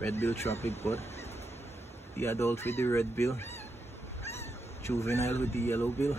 red bill tropic bud the adult with the red bill juvenile with the yellow bill